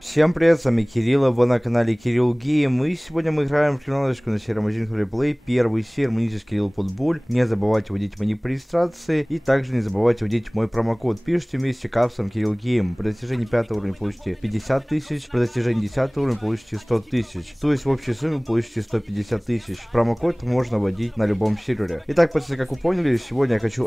Всем привет, с вами Кирилл, вы на канале Кирилл Гейм, и сегодня мы играем в криминалочку на сером 1 Play, первый сер, Мнитесь Кирилл Футболь, не забывайте вводить мои регистрации, и также не забывайте вводить мой промокод, пишите вместе капсом Кирилл Гейм, при достижении 5 уровня получите 50 тысяч, при достижении 10 уровня получите 100 тысяч, то есть в общей сумме получите 150 тысяч, промокод можно вводить на любом сервере. Итак, пацаны, как вы поняли, сегодня я хочу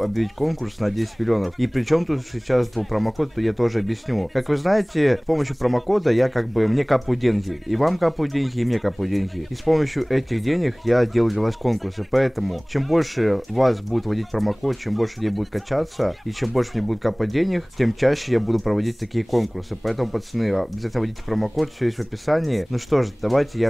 объявить конкурс на 10 миллионов, и причем тут сейчас был промокод, то я тоже объясню. Как вы знаете, с помощью промокода я как бы, мне капают деньги. И вам капают деньги, и мне капают деньги. И с помощью этих денег я делаю для вас конкурсы. Поэтому, чем больше вас будет вводить промокод, чем больше людей будет качаться, и чем больше мне будет капать денег, тем чаще я буду проводить такие конкурсы. Поэтому, пацаны, обязательно вводите промокод, все есть в описании. Ну что же, давайте я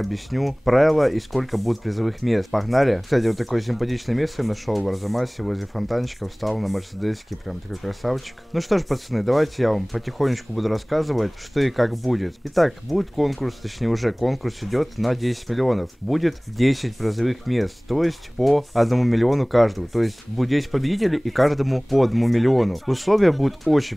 объясню правила и сколько будет призовых мест. Погнали. Кстати, вот такое симпатичное место я нашел в Арзамасе возле фонтанчика, встал на Мерседеске, прям такой красавчик. Ну что ж, пацаны, давайте я вам потихонечку буду рассказывать, что и как будет. Итак, будет конкурс, точнее уже конкурс идет на 10 миллионов. Будет 10 призовых мест, то есть по 1 миллиону каждому. То есть будет 10 победителей и каждому по 1 миллиону. Условия будут очень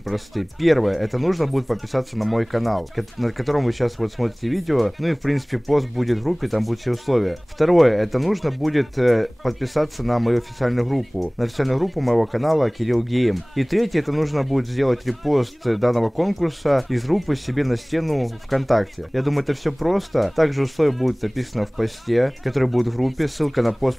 простые. Первое, это нужно будет подписаться на мой канал, на котором вы сейчас вот смотрите видео. Ну и в принципе пост будет в группе, там будут все условия. Второе, это нужно будет э, подписаться на мою официальную группу, на официальную группу моего канала Кирилл Гейм. И третье, это нужно будет сделать репост данного конкурса из группы себе на стену ВКонтакте ВКонтакте. Я думаю, это все просто. Также условия будут написаны в посте, который будет в группе. Ссылка на пост,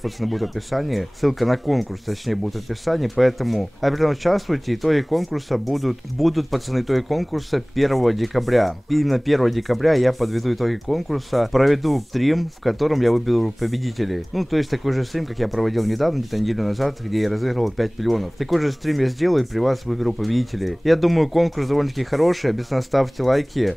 пацаны, будет в описании. Ссылка на конкурс, точнее, будет в описании. Поэтому обязательно участвуйте. Итоги конкурса будут, будут, пацаны, итоги конкурса 1 декабря. Именно 1 декабря я подведу итоги конкурса, проведу стрим, в котором я выберу победителей. Ну, то есть такой же стрим, как я проводил недавно, где-то неделю назад, где я разыгрывал 5 миллионов. Такой же стрим я сделаю и при вас выберу победителей. Я думаю, конкурс довольно-таки хороший. Обязательно ставьте лайки,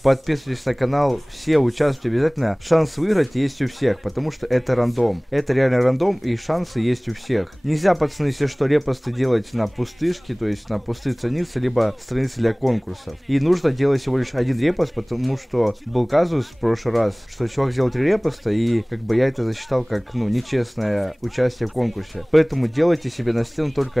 подписывайтесь на канал все участвуют обязательно. Шанс выиграть есть у всех, потому что это рандом. Это реально рандом, и шансы есть у всех. Нельзя, пацаны, если что, репосты делать на пустышке, то есть на пустые страницы, либо страницы для конкурсов. И нужно делать всего лишь один репост, потому что был казус в прошлый раз, что чувак сделал три репоста, и как бы я это засчитал как, ну, нечестное участие в конкурсе. Поэтому делайте себе на стену только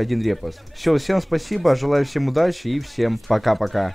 один репост. Все, всем спасибо, желаю всем удачи и всем пока-пока.